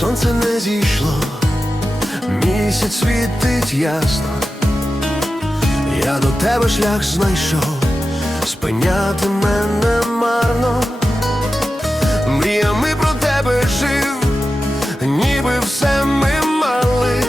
сонце не зійшло, місяць світить ясно. Я до тебе шлях знайшов, спиняти мене марно. Мріями про тебе жив, ніби все ми мали.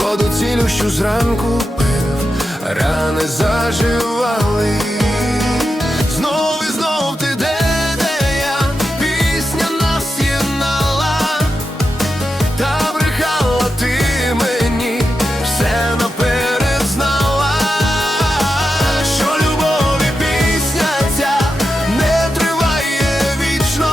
Воду цілющу зранку пив, рани заживали.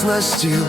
Маски на стіл,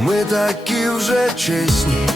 ми такі вже чесні.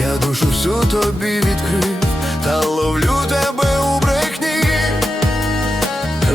Я душу всю тобі відкрив, та ловлю тебе у брехні,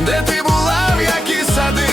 де ти була, в які сади,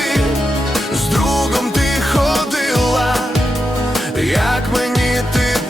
з другом ти ходила, як мені ти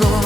звісно.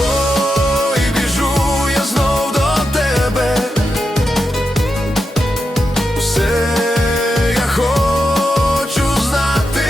Ой, біжу я знов до тебе. Все я хочу знати.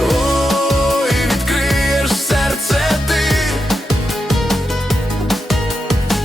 Ой, відкриєш серце ти.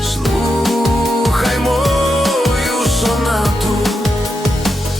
Слухай мою сонату.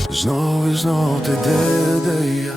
Знов і знов ти де, де я,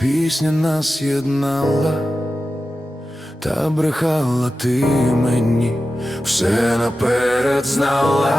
пісня нас єднала, та брехала ти мені, все наперед знала,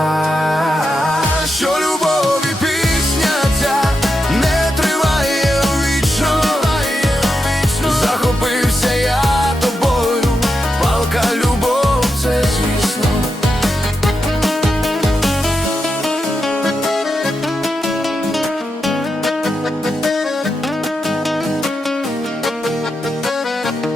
що любов